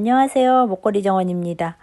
안녕하세요. 목걸이 정원입니다.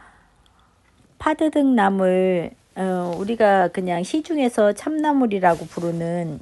파드등 나물, 어, 우리가 그냥 시중에서 참나물이라고 부르는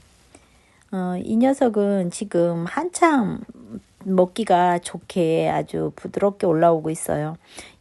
어, 이 녀석은 지금 한참 먹기가 좋게 아주 부드럽게 올라오고 있어요.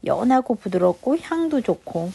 연하고 부드럽고 향도 좋고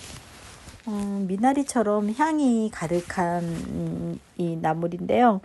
어, 미나리처럼 향이 가득한 음, 이 나물인데요.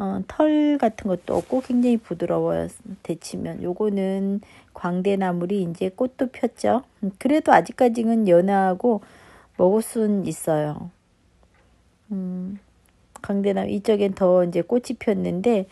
어, 털 같은 것도 없고 굉장히 부드러워요. 데치면 요거는 광대나물이 이제 꽃도 폈죠. 음, 그래도 아직까지는 연하고 먹을 순 있어요. 음, 광대나물 이쪽엔 더 이제 꽃이 폈는데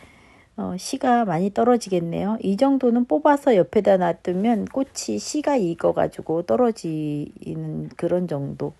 어, 씨가 많이 떨어지겠네요. 이 정도는 뽑아서 옆에다 놔두면 꽃이 씨가 익어가지고 떨어지는 그런 정도.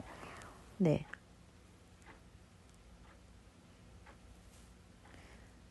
네.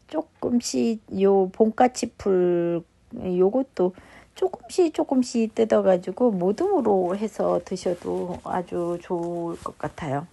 조금씩 요 봄까치 풀 요것도 조금씩 조금씩 뜯어가지고 모듬으로 해서 드셔도 아주 좋을 것 같아요.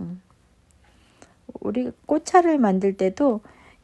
음. 우리 꽃차를 만들 때도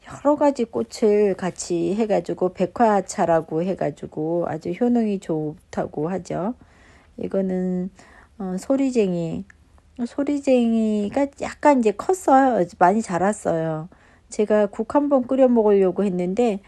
여러 가지 꽃을 같이 해가지고 백화차라고 해가지고 아주 효능이 좋다고 하죠. 이거는 어, 소리쟁이 소리쟁이가 약간 이제 컸어요. 많이 자랐어요. 제가 국 한번 끓여 먹으려고 했는데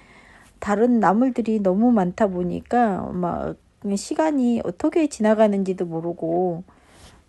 다른 나물들이 너무 많다 보니까 막 시간이 어떻게 지나가는지도 모르고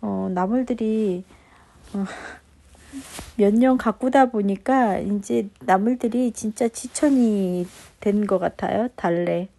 어, 나물들이 어, 몇년 가꾸다 보니까 이제 나물들이 진짜 지천이 된 것 같아요. 달래.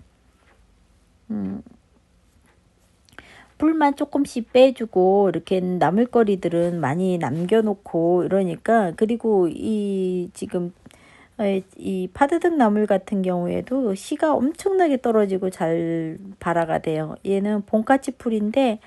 음, 풀만 조금씩 빼주고 이렇게 나물거리들은 많이 남겨놓고 이러니까 그리고 이 지금 이 파드득 나물 같은 경우에도 씨가 엄청나게 떨어지고 잘 발화가 돼요. 얘는 봄까치 풀인데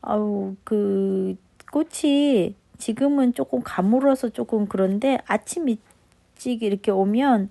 아우 그 꽃이 지금은 조금 가물어서 조금 그런데 아침 일찍 이렇게 오면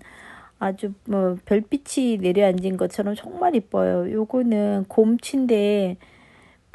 아주 뭐 별빛이 내려앉은 것처럼 정말 이뻐요. 요거는 곰치인데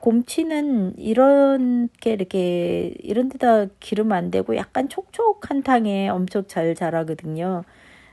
곰치는 이렇게 이렇게 이런 데다 기르면 안 되고 약간 촉촉한 땅에 엄청 잘 자라거든요.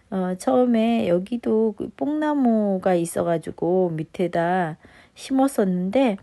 어, 처음에 여기도 그 뽕나무가 있어가지고 밑에다 심었었는데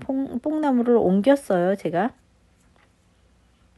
뽕, 뽕나무를 옮겼어요, 제가.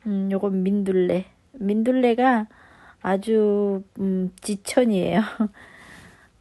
음, 요건 민둘레. 민둘레가 아주 음, 지천이에요.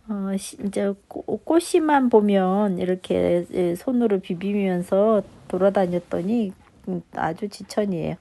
어, 이제 꽃씨만 보면 이렇게 예, 손으로 비비면서 돌아다녔더니 음, 아주 지천이에요.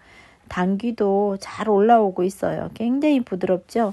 당귀도 잘 올라오고 있어요. 굉장히 부드럽죠.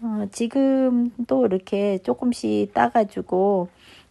어, 지금도 이렇게 조금씩 따가지고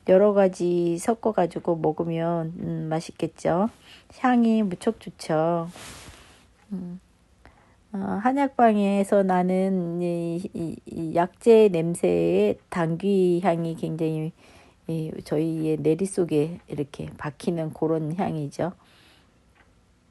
여러 가지 섞어가지고 먹으면 음, 맛있겠죠. 향이 무척 좋죠. 음. 어, 한약방에서 나는 이, 이, 이 약재 냄새의 당귀 향이 굉장히 이, 저희의 내리 속에 이렇게 박히는 그런 향이죠.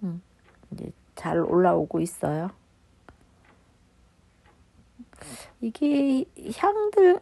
음, 이제 잘 올라오고 있어요. 이게 향들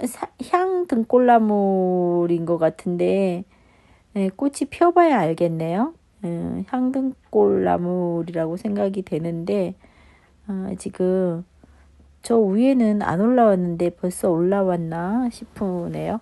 향 등골나물인 것 같은데 네, 꽃이 펴봐야 알겠네요. 음, 향 등골나물이라고 생각이 되는데 아, 지금 저 위에는 안 올라왔는데 벌써 올라왔나 싶으네요.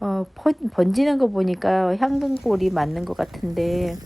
어, 번지는 거 보니까 향등골이 맞는 것 같은데,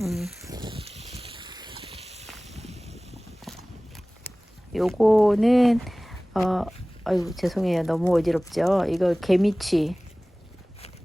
음. 요거는, 어, 아유, 죄송해요. 너무 어지럽죠? 이거 개미치.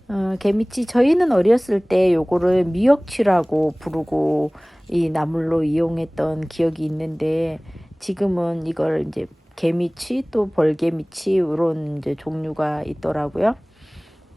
어, 개미치, 저희는 어렸을 때 요거를 미역치라고 부르고, 이 나물로 이용했던 기억이 있는데 지금은 이걸 이제 개미치 또 벌개미치 이런 이제 종류가 있더라고요.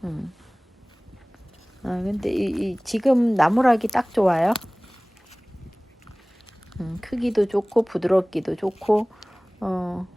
음. 아 근데 이, 이 지금 나물하기 딱 좋아요. 음, 크기도 좋고 부드럽기도 좋고 어.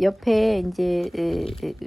옆에 이제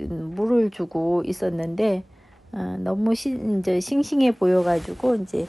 물을 주고 있었는데 어, 너무 시, 이제 싱싱해 보여가지고 이제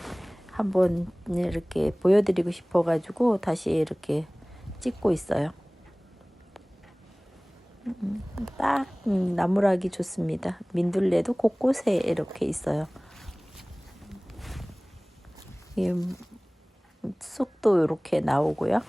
한번 이렇게 보여드리고 싶어가지고 다시 이렇게 찍고 있어요. 음, 딱 음, 나무라기 좋습니다. 민둘레도 곳곳에 이렇게 있어요. 쑥도 이렇게 나오고요.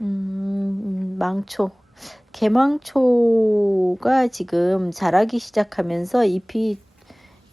음, 망초. 개망초가 지금 자라기 시작하면서 잎이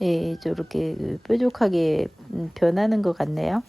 예, 저렇게 그 뾰족하게 음, 변하는 것 같네요.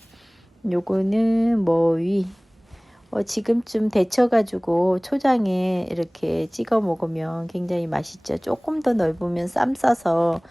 요거는 머위. 어, 지금쯤 데쳐가지고 초장에 이렇게 찍어 먹으면 굉장히 맛있죠. 조금 더 넓으면 쌈 싸서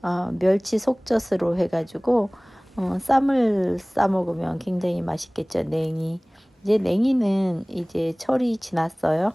어, 멸치 속젓으로 해가지고 어, 쌈을 싸 먹으면 굉장히 맛있겠죠. 냉이. 이제 냉이는 이제 철이 지났어요.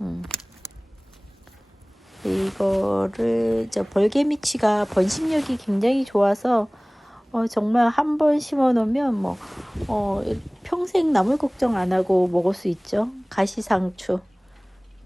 음. 이거를 저 벌개미치가 번식력이 굉장히 좋아서 어, 정말 한 번 심어 놓으면 뭐 어, 평생 나물 걱정 안 하고 먹을 수 있죠. 가시상추.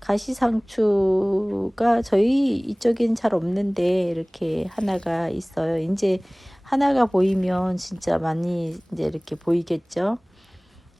가시상추가 저희 이쪽엔 잘 없는데 이렇게 하나가 있어요. 이제 하나가 보이면 진짜 많이 이제 이렇게 보이겠죠.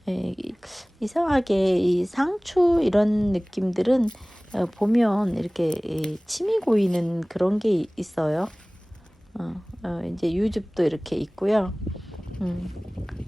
예, 이상하게 이 상추 이런 느낌들은 어, 보면 이렇게 이 침이 고이는 그런 게 있어요. 어, 어, 이제 유즙도 이렇게 있고요. 음,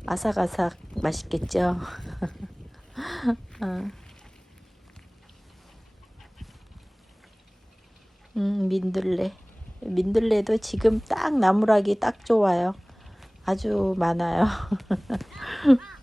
아삭아삭 맛있겠죠. 어. 음, 민들레. 민들레도 지금 딱 나무라기 딱 좋아요. 아주 많아요.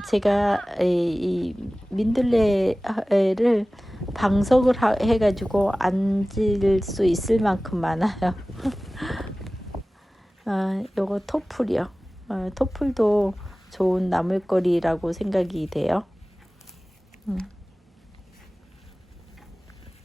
제가 이, 이 민들레를 방석을 하, 해가지고 앉을 수 있을 만큼 많아요. 아, 요거 토플이요. 어, 토플도 좋은 나물거리라고 생각이 돼요. 음.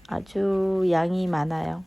아주 양이 많아요.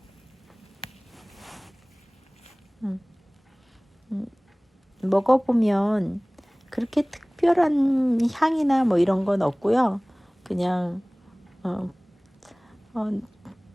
음. 음. 먹어보면 그렇게 특 별한 향이나 뭐 이런 건 없고요. 그냥 어, 어,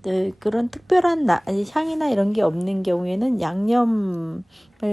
네, 그런 특별한 나, 향이나 이런 게 없는 경우에는 양념을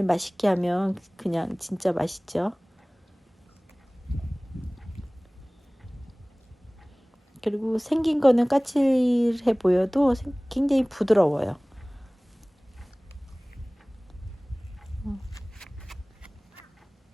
맛있게 하면 그냥 진짜 맛있죠. 그리고 생긴 거는 까칠해 보여도 굉장히 부드러워요.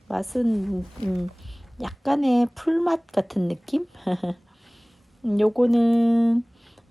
맛은 음, 약간의 풀맛 같은 느낌? 요거는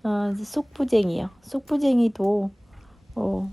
어, 쑥부쟁이요. 쑥부쟁이도 어,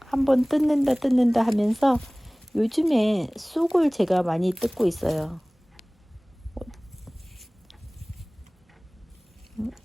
한번 뜯는다 뜯는다 하면서 요즘에 쑥을 제가 많이 뜯고 있어요.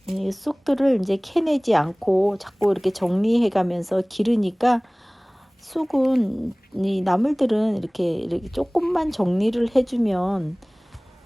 이 쑥들을 이제 캐내지 않고 자꾸 이렇게 정리해 가면서 기르니까 쑥은 이 나물들은 이렇게, 이렇게 조금만 정리를 해주면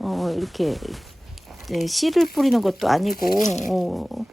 어 이렇게 네, 씨를 뿌리는 것도 아니고 어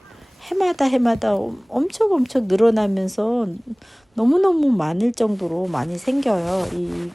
해마다 해마다 엄청 엄청 늘어나면서 너무너무 많을 정도로 많이 생겨요. 이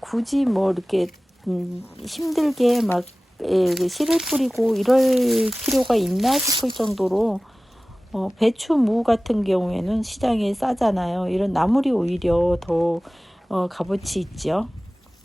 굳이 뭐 이렇게 음, 힘들게 막 예, 그 씨를 뿌리고 이럴 필요가 있나 싶을 정도로 어, 배추, 무 같은 경우에는 시장에 싸잖아요. 이런 나물이 오히려 더 어, 값어치 있죠.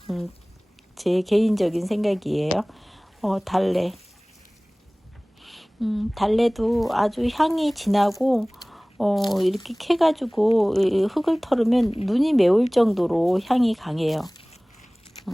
음, 제 개인적인 생각이에요. 어, 달래. 음, 달래도 아주 향이 진하고 어, 이렇게 캐가지고 흙을 털으면 눈이 매울 정도로 향이 강해요. 음.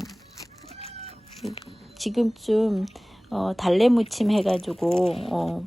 지금쯤 어, 달래 무침 해가지고 어,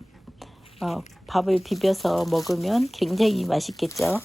어, 밥을 비벼서 먹으면 굉장히 맛있겠죠.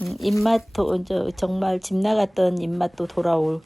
음, 입맛도 정말 집 나갔던 입맛도 돌아올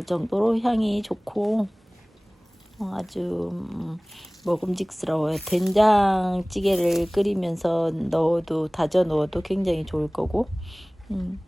정도로 향이 좋고 어, 아주 음, 먹음직스러워요. 된장찌개를 끓이면서 넣어도 다져 넣어도 굉장히 좋을 거고 음.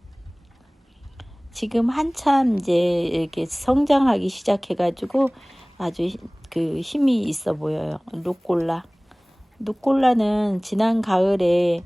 지금 한참 이제 이렇게 성장하기 시작해가지고 아주 그 힘이 있어 보여요. 루꼴라. 루꼴라는 지난 가을에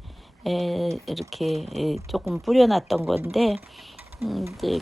에, 이렇게 조금 뿌려놨던 건데 음, 이제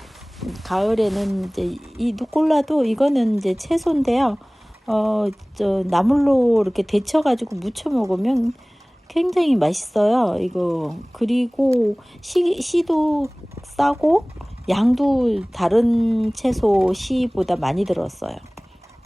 가을에는 이제 이 루꼴라도 이거는 이제 채소인데요. 어, 저 나물로 이렇게 데쳐가지고 무쳐 먹으면 굉장히 맛있어요. 이거 그리고 씨, 씨도 싸고 양도 다른 채소 씨보다 많이 들었어요.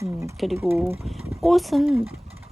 음, 그리고 꽃은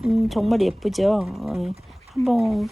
음, 정말 예쁘죠. 어, 한번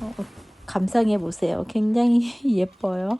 어, 감상해 보세요. 굉장히 예뻐요.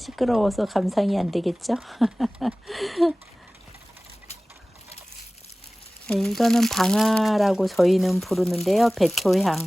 시끄러워서 감상이 안 되겠죠? 네, 이거는 방아라고 저희는 부르는데요. 배초향.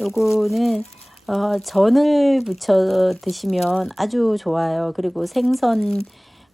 요거는 어, 전을 부쳐 드시면 아주 좋아요. 그리고 생선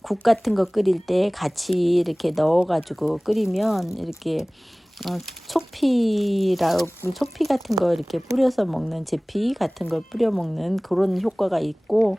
국 같은 거 끓일 때 같이 이렇게 넣어가지고 끓이면 이렇게 어, 초피라고 초피 같은 거 이렇게 뿌려서 먹는 제피 같은 걸 뿌려 먹는 그런 효과가 있고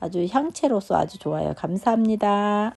아주 향채로서 아주 좋아요. 감사합니다.